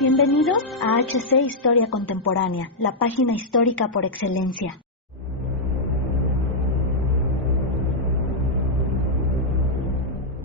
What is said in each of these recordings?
Bienvenidos a HC Historia Contemporánea, la página histórica por excelencia.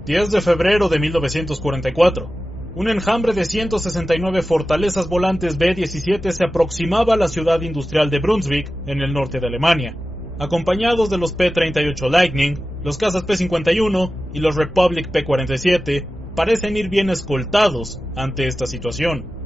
...10 de febrero de 1944... Un enjambre de 169 fortalezas volantes B-17 se aproximaba a la ciudad industrial de Brunswick, en el norte de Alemania, acompañados de los P-38 Lightning, los cazas P-51 y los Republic P-47, parecen ir bien escoltados ante esta situación.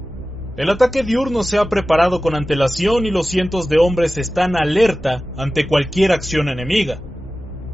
El ataque diurno se ha preparado con antelación y los cientos de hombres están alerta ante cualquier acción enemiga.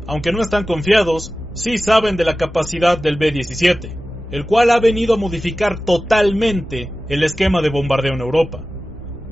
Aunque no están confiados, sí saben de la capacidad del B-17, el cual ha venido a modificar totalmente el esquema de bombardeo en Europa.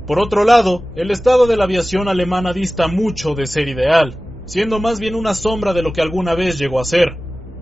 Por otro lado, el estado de la aviación alemana dista mucho de ser ideal, siendo más bien una sombra de lo que alguna vez llegó a ser.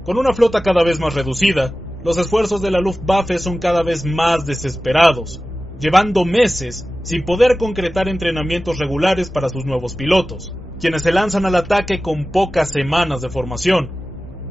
Con una flota cada vez más reducida, los esfuerzos de la Luftwaffe son cada vez más desesperados, llevando meses sin poder concretar entrenamientos regulares para sus nuevos pilotos, quienes se lanzan al ataque con pocas semanas de formación.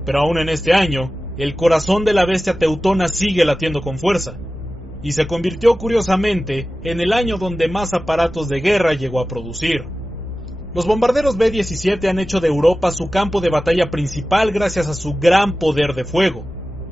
Pero aún en este año, el corazón de la bestia teutona sigue latiendo con fuerza, y se convirtió curiosamente en el año donde más aparatos de guerra llegó a producir. Los bombarderos B-17 han hecho de Europa su campo de batalla principal gracias a su gran poder de fuego,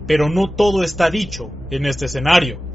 pero no todo está dicho en este escenario.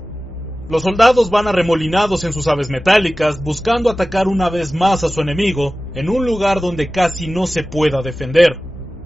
Los soldados van arremolinados en sus aves metálicas, buscando atacar una vez más a su enemigo en un lugar donde casi no se pueda defender.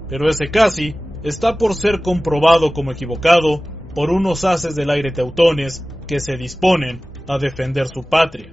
Pero ese casi está por ser comprobado como equivocado por unos haces del aire teutones que se disponen a defender su patria.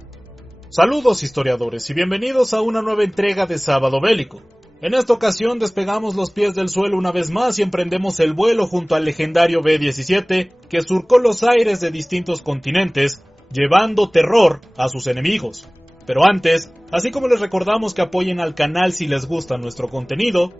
Saludos historiadores y bienvenidos a una nueva entrega de Sábado Bélico. En esta ocasión despegamos los pies del suelo una vez más y emprendemos el vuelo junto al legendario B-17 que surcó los aires de distintos continentes, llevando terror a sus enemigos. Pero antes, así como les recordamos que apoyen al canal si les gusta nuestro contenido,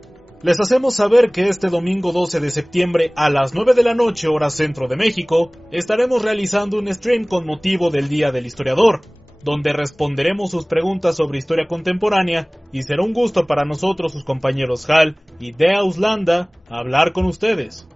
les hacemos saber que este domingo 12 de septiembre a las 9 de la noche hora centro de México estaremos realizando un stream con motivo del Día del Historiador, donde responderemos sus preguntas sobre historia contemporánea y será un gusto para nosotros, sus compañeros Hal y de Auslanda, hablar con ustedes.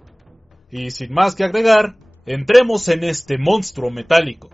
Y sin más que agregar, entremos en este monstruo metálico.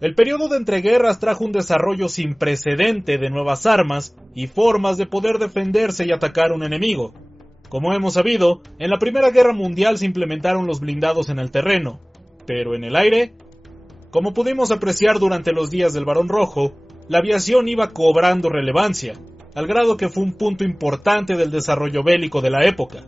El periodo de entreguerras trajo un desarrollo sin precedente de nuevas armas y formas de poder defenderse y atacar un enemigo. Como hemos sabido, en la Primera Guerra Mundial se implementaron los blindados en el terreno, pero en el aire como pudimos apreciar durante los días del Barón Rojo, la aviación iba cobrando relevancia, al grado que fue un punto importante del desarrollo bélico de la época.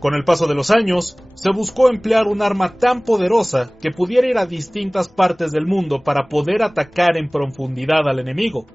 Con el paso de los años, se buscó emplear un arma tan poderosa que pudiera ir a distintas partes del mundo para poder atacar en profundidad al enemigo.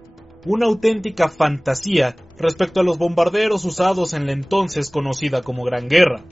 Una auténtica fantasía respecto a los bombarderos usados en la entonces conocida como Gran Guerra.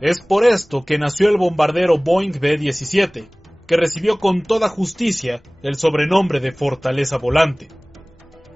Es por esto que nació el bombardero Boeing B-17, que recibió con toda justicia el sobrenombre de Fortaleza Volante.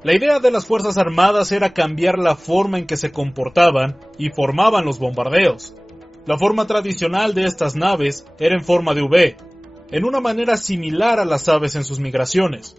La idea de las Fuerzas Armadas era cambiar la forma en que se comportaban y formaban los bombardeos. La forma tradicional de estas naves era en forma de V, en una manera similar a las aves en sus migraciones.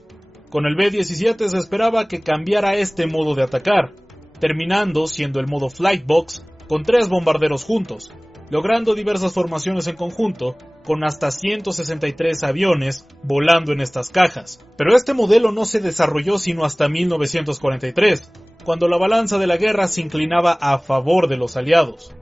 Con el B-17 se esperaba que cambiara este modo de atacar, terminando siendo el modo Flight Box con tres bombarderos juntos, logrando diversas formaciones en conjunto, con hasta 163 aviones volando en estas cajas. Pero este modelo no se desarrolló sino hasta 1943, cuando la balanza de la guerra se inclinaba a favor de los aliados.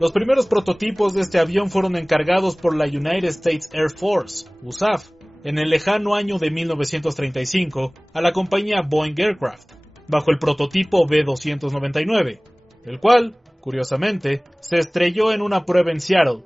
Los primeros prototipos de este avión fueron encargados por la United States Air Force, USAF, en el lejano año de 1935 a la compañía Boeing Aircraft, bajo el prototipo B-299, el cual curiosamente, se estrelló en una prueba en Seattle.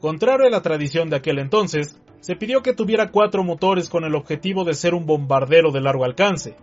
Contrario a la tradición de aquel entonces, se pidió que tuviera cuatro motores con el objetivo de ser un bombardero de largo alcance.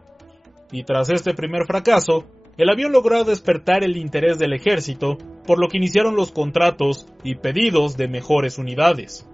Y tras este primer fracaso, el avión logró despertar el interés del ejército, por lo que iniciaron los contratos y pedidos de mejores unidades.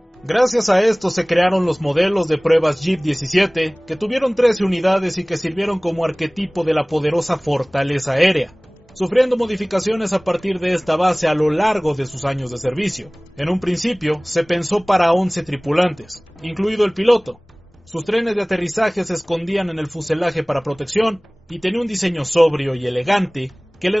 Gracias a esto se crearon los modelos de pruebas Jeep 17, que tuvieron 13 unidades y que sirvieron como arquetipo de la poderosa fortaleza aérea, sufriendo modificaciones a partir de esta base a lo largo de sus años de servicio. En un principio se pensó para 11 tripulantes, incluido el piloto. Sus trenes de aterrizaje se escondían en el fuselaje para protección y tenía un diseño sobrio y elegante que le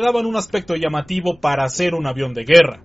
daban un aspecto llamativo para ser un avión de guerra.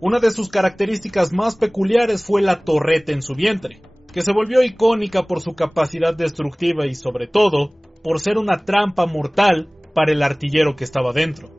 Una de sus características más peculiares fue la torreta en su vientre, que se volvió icónica por su capacidad destructiva y sobre todo por ser una trampa mortal para el artillero que estaba dentro.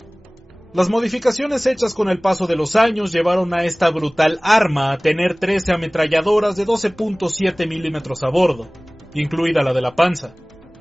Las modificaciones hechas con el paso de los años llevaron a esta brutal arma a tener 13 ametralladoras de 12.7 milímetros a bordo, incluida la de la panza,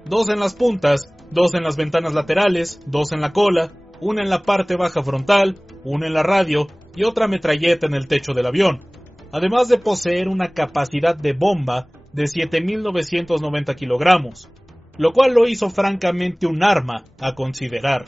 dos en las puntas, dos en las ventanas laterales, dos en la cola, una en la parte baja frontal, una en la radio y otra metralleta en el techo del avión, además de poseer una capacidad de bomba de 7.990 kilogramos, lo cual lo hizo francamente un arma a considerar.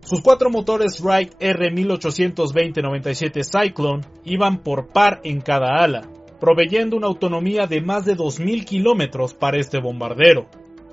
Sus cuatro motores Wright R1820-97 Cyclone iban por par en cada ala, proveyendo una autonomía de más de 2.000 kilómetros para este bombardero.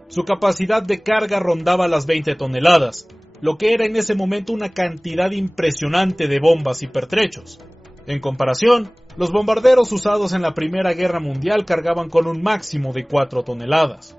Su capacidad de carga rondaba las 20 toneladas, lo que era en ese momento una cantidad impresionante de bombas y pertrechos. En comparación, los bombarderos usados en la Primera Guerra Mundial cargaban con un máximo de 4 toneladas.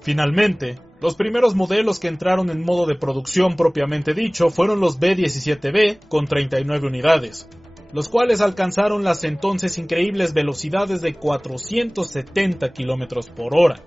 Finalmente, los primeros modelos que entraron en modo de producción propiamente dicho fueron los B-17B con 39 unidades, los cuales alcanzaron las entonces increíbles velocidades de 470 km por hora.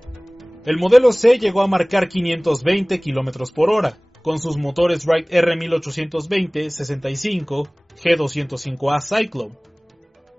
El modelo C llegó a marcar 520 km por hora, con sus motores Wright R1820-65 G205A Cyclone.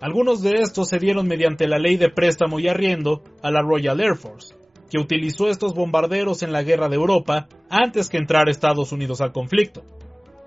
Algunos de estos se dieron mediante la ley de préstamo y arriendo a la Royal Air Force, que utilizó estos bombarderos en la guerra de Europa antes que entrar Estados Unidos al conflicto.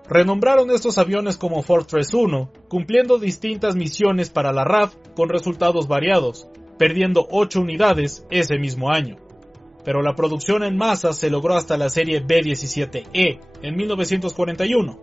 Renombraron estos aviones como Fortress 1, cumpliendo distintas misiones para la RAF con resultados variados, perdiendo 8 unidades ese mismo año pero la producción en masa se logró hasta la serie B-17E en 1941,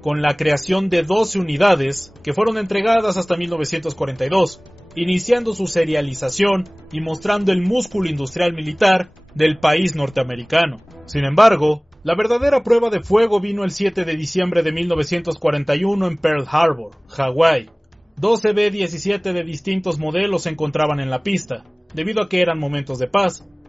con la creación de 12 unidades que fueron entregadas hasta 1942, iniciando su serialización y mostrando el músculo industrial militar del país norteamericano. Sin embargo, la verdadera prueba de fuego vino el 7 de diciembre de 1941 en Pearl Harbor, Hawái. 12 B-17 de distintos modelos se encontraban en la pista, debido a que eran momentos de paz,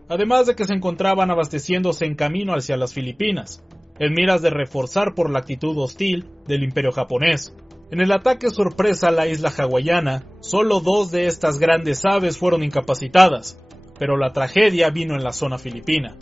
además de que se encontraban abasteciéndose en camino hacia las Filipinas, en miras de reforzar por la actitud hostil del imperio japonés. En el ataque sorpresa a la isla hawaiana, solo dos de estas grandes aves fueron incapacitadas, pero la tragedia vino en la zona filipina.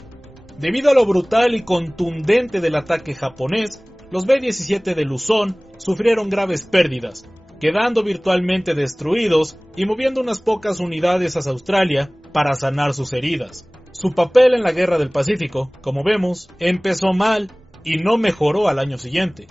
Debido a lo brutal y contundente del ataque japonés, los B-17 de Luzón sufrieron graves pérdidas, quedando virtualmente destruidos y moviendo unas pocas unidades hacia Australia para sanar sus heridas. Su papel en la Guerra del Pacífico, como vemos, empezó mal y no mejoró al año siguiente.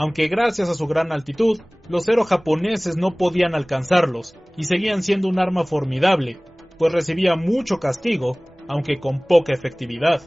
Aunque gracias a su gran altitud, los cero japoneses no podían alcanzarlos y seguían siendo un arma formidable, pues recibía mucho castigo, aunque con poca efectividad.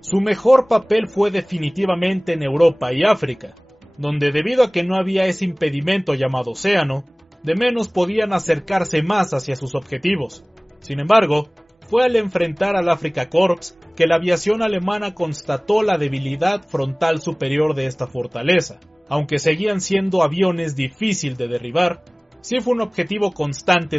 Su mejor papel fue definitivamente en Europa y África, donde debido a que no había ese impedimento llamado océano, de menos podían acercarse más hacia sus objetivos. Sin embargo, fue al enfrentar al Africa Corps que la aviación alemana constató la debilidad frontal superior de esta fortaleza. Aunque seguían siendo aviones difícil de derribar, sí fue un objetivo constante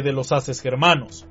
de los haces germanos.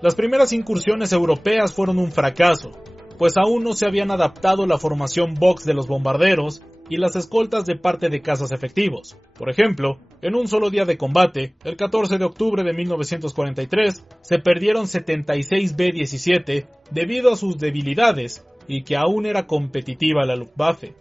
Las primeras incursiones europeas fueron un fracaso, pues aún no se habían adaptado la formación box de los bombarderos y las escoltas de parte de cazas efectivos. Por ejemplo, en un solo día de combate, el 14 de octubre de 1943, se perdieron 76 B-17 debido a sus debilidades y que aún era competitiva la Luftwaffe.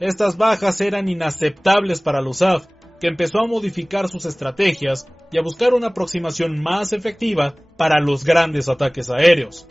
Estas bajas eran inaceptables para la USAF, que empezó a modificar sus estrategias y a buscar una aproximación más efectiva para los grandes ataques aéreos.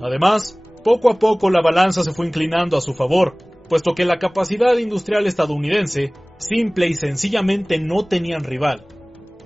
Además, poco a poco la balanza se fue inclinando a su favor, puesto que la capacidad industrial estadounidense simple y sencillamente no tenían rival,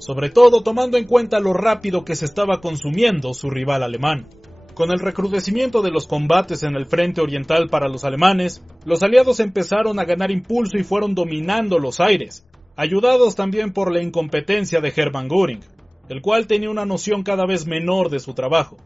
sobre todo tomando en cuenta lo rápido que se estaba consumiendo su rival alemán. Con el recrudecimiento de los combates en el frente oriental para los alemanes, los aliados empezaron a ganar impulso y fueron dominando los aires, ayudados también por la incompetencia de Hermann Göring. el cual tenía una noción cada vez menor de su trabajo.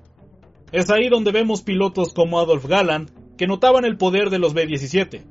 Es ahí donde vemos pilotos como Adolf Galland que notaban el poder de los B-17,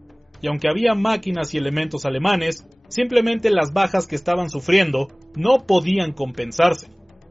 y aunque había máquinas y elementos alemanes, simplemente las bajas que estaban sufriendo no podían compensarse.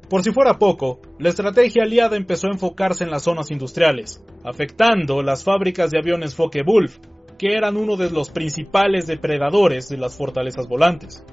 Por si fuera poco, la estrategia aliada empezó a enfocarse en las zonas industriales, afectando las fábricas de aviones Focke-Wulf, que eran uno de los principales depredadores de las fortalezas volantes.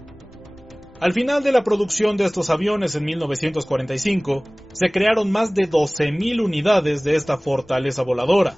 Al final de la producción de estos aviones en 1945, se crearon más de 12.000 unidades de esta fortaleza voladora,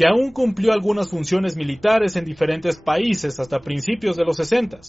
que aún cumplió algunas funciones militares en diferentes países hasta principios de los 60.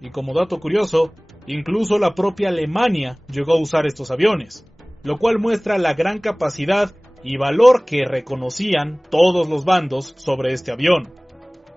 Y como dato curioso, incluso la propia Alemania llegó a usar estos aviones, lo cual muestra la gran capacidad y valor que reconocían todos los bandos sobre este avión.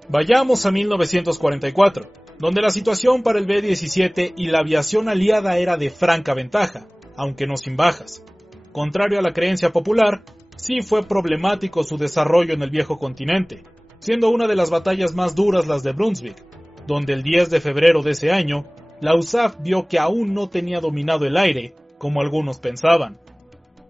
Vayamos a 1944, donde la situación para el B-17 y la aviación aliada era de franca ventaja, aunque no sin bajas. Contrario a la creencia popular, sí fue problemático su desarrollo en el viejo continente, siendo una de las batallas más duras las de Brunswick, donde el 10 de febrero de ese año, la USAF vio que aún no tenía dominado el aire, como algunos pensaban.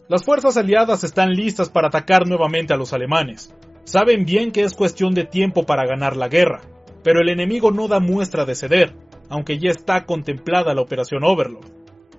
Las fuerzas aliadas están listas para atacar nuevamente a los alemanes. Saben bien que es cuestión de tiempo para ganar la guerra, pero el enemigo no da muestra de ceder, aunque ya está contemplada la operación Overlord.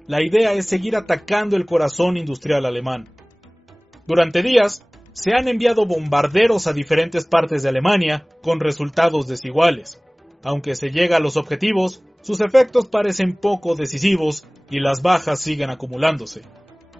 La idea es seguir atacando el corazón industrial alemán. Durante días, se han enviado bombarderos a diferentes partes de Alemania con resultados desiguales. Aunque se llega a los objetivos, sus efectos parecen poco decisivos y las bajas siguen acumulándose.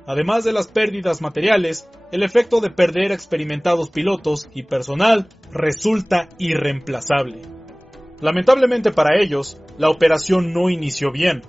Además de las pérdidas materiales, el efecto de perder experimentados pilotos y personal resulta irreemplazable. Lamentablemente para ellos, la operación no inició bien,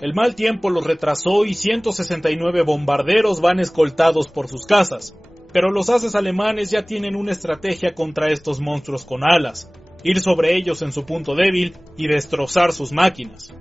el mal tiempo los retrasó y 169 bombarderos van escoltados por sus casas. Pero los haces alemanes ya tienen una estrategia contra estos monstruos con alas, ir sobre ellos en su punto débil y destrozar sus máquinas.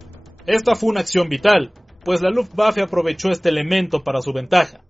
Esta fue una acción vital, pues la Luftwaffe aprovechó este elemento para su ventaja.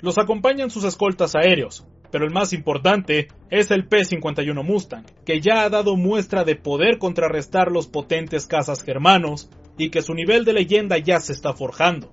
Los acompañan sus escoltas aéreos, pero el más importante es el P-51 Mustang, que ya ha dado muestra de poder contrarrestar los potentes cazas germanos y que su nivel de leyenda ya se está forjando.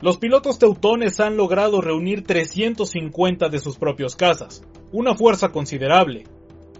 Los pilotos teutones han logrado reunir 350 de sus propios cazas, una fuerza considerable,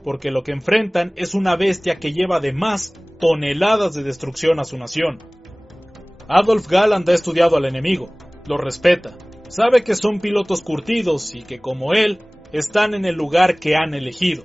porque lo que enfrentan es una bestia que lleva además toneladas de destrucción a su nación. Adolf Galland ha estudiado al enemigo, lo respeta, sabe que son pilotos curtidos y que como él están en el lugar que han elegido.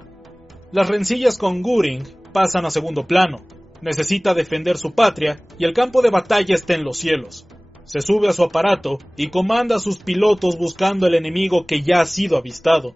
Las rencillas con Göring pasan a segundo plano, necesita defender su patria y el campo de batalla está en los cielos. Se sube a su aparato y comanda a sus pilotos buscando el enemigo que ya ha sido avistado.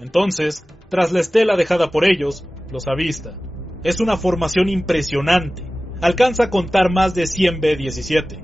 Entonces, tras la estela dejada por ellos, los avista. Es una formación impresionante. Alcanza a contar más de 100 B-17.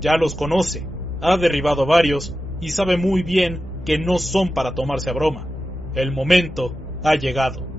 Ya los conoce, ha derribado varios y sabe muy bien que no son para tomarse a broma. El momento ha llegado.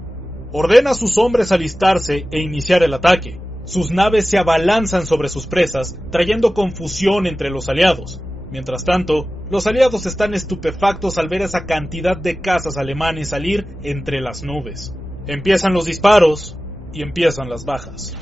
Ordena a sus hombres alistarse e iniciar el ataque. Sus naves se abalanzan sobre sus presas, trayendo confusión entre los aliados. Mientras tanto, los aliados están estupefactos al ver esa cantidad de cazas alemanes salir entre las nubes. Empiezan los disparos y empiezan las bajas.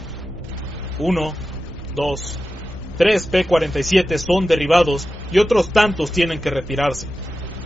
Uno, dos, tres P-47 son derribados y otros tantos tienen que retirarse.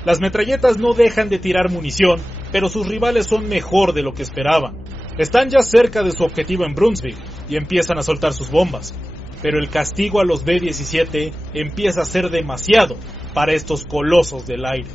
Las metralletas no dejan de tirar munición, pero sus rivales son mejor de lo que esperaban. Están ya cerca de su objetivo en Brunswick y empiezan a soltar sus bombas. Pero el castigo a los B-17 empieza a ser demasiado para estos colosos del aire.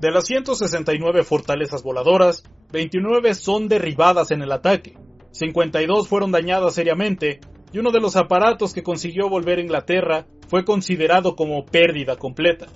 De las 169 fortalezas voladoras, 29 son derribadas en el ataque, 52 fueron dañadas seriamente y uno de los aparatos que consiguió volver a Inglaterra fue considerado como pérdida completa.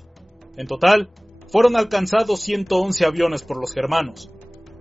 En total, fueron alcanzados 111 aviones por los germanos.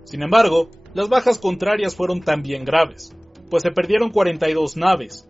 Sin embargo, las bajas contrarias fueron también graves, pues se perdieron 42 naves.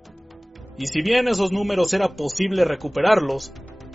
Y si bien esos números era posible recuperarlos,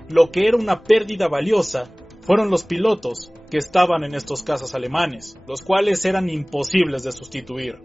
lo que era una pérdida valiosa fueron los pilotos que estaban en estos cazas alemanes, los cuales eran imposibles de sustituir.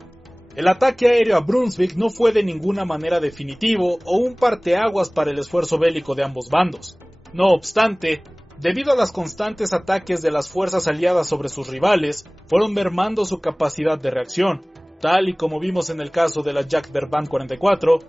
El ataque aéreo a Brunswick no fue de ninguna manera definitivo o un parteaguas para el esfuerzo bélico de ambos bandos. No obstante, debido a los constantes ataques de las fuerzas aliadas sobre sus rivales, fueron mermando su capacidad de reacción, tal y como vimos en el caso de la Jack Verban 44,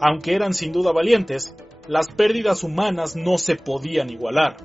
aunque eran sin duda valientes, las pérdidas humanas no se podían igualar.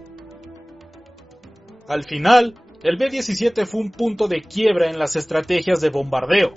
Al final, el B-17 fue un punto de quiebra en las estrategias de bombardeo,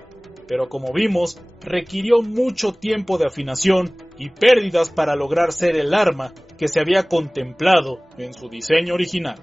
pero como vimos, requirió mucho tiempo de afinación y pérdidas para lograr ser el arma que se había contemplado en su diseño original.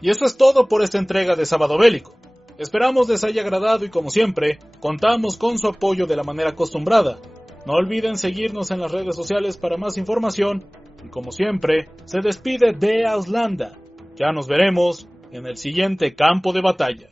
Y eso es todo por esta entrega de Sábado Bélico. Esperamos les haya agradado y como siempre, contamos con su apoyo de la manera acostumbrada. No olviden seguirnos en las redes sociales para más información y como siempre, se despide de Auslanda. Ya nos veremos en el siguiente campo de batalla.